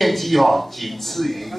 面积哈仅次于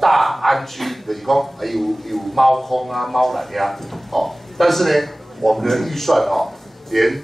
大安区，就是讲有有猫空啊、猫缆呀，哦，但是呢，我们的预算哦，连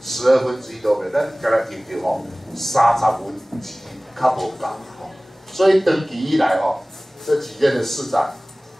十二分之一都没有，但刚才听到哦，三十分之一较无够哦，所以登记以来哦，这几任的市长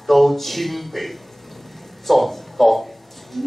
都亲北重东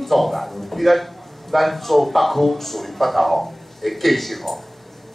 重南，你看咱做北区属于北投哦，的建设哦，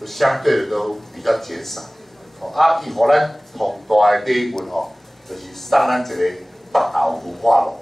就相对的都比较减少。啊，伊互咱宏大的礼物吼，就是送咱一个北投文化路。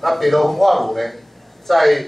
那北投文化路呢，在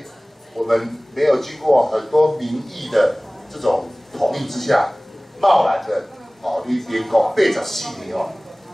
我们没有经过很多民意的这种同意之下，贸然的哦，你连续八十四年哦，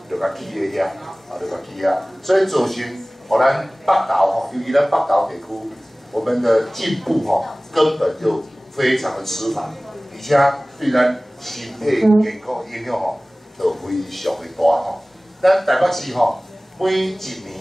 就甲起咧遐，啊，就甲起啊。所以造成互咱北投吼，尤其咱北投地区，我们的进步吼，根本就非常的迟缓，而且对咱。身体健康影响吼，都非常的大吼。咱台北市吼，每一年、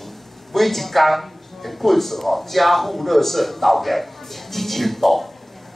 每一天的建设吼，家户垃圾倒来一千多。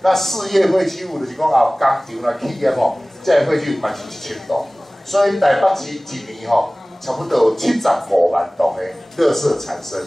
那事业废弃物就是讲啊，工厂啦、企业吼，这废弃物嘛是一千多。所以台北市一年吼，差不多有七十五万吨的垃圾产生。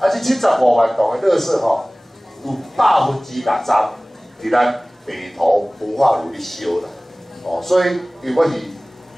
啊，这七十五万吨的垃圾吼，有百分之六十伫咱北投文化路里收啦。哦，所以因为我是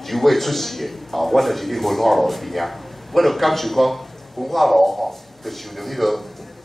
就尾出世的，哦，我就是伫文化路边啊，我就感受讲文化路吼，就像着迄个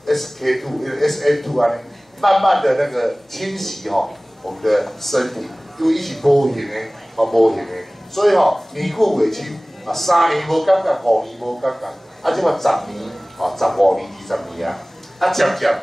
S K two，迄个 S A two 安尼，慢慢的那个侵袭吼我们的身体，因为伊是无形的，啊无形的，所以吼年过月轻啊，三年无感觉，五年无感觉，啊，即嘛十年，啊十五年、二十年啊，啊渐渐，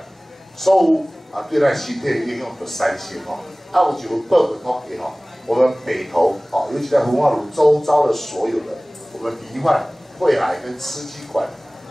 所有啊对咱身体的影响就产生吼，啊有一个报告统计吼。我们北投啊，尤其在文化路周遭的所有的，我们罹患肺癌跟支气管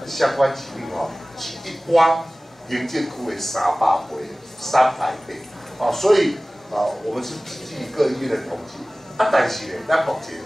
相关疾病哦，是一般营建区的三百倍、三百倍啊，所以啊，我们是基于各医院的统计啊，但是呢，咱目前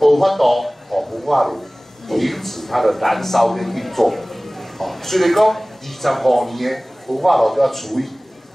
无法度哦，文化路停止它的燃烧跟运作哦，虽然讲二十五年文化路都要除以，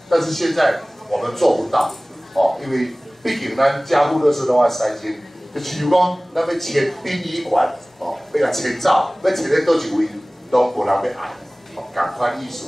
但是现在我们做不到哦，因为。毕竟咱家户乐事都要三星，就是讲，咱要迁殡仪馆，哦，要来迁走，要迁咧倒一位，拢无人要爱，哦，共款意思。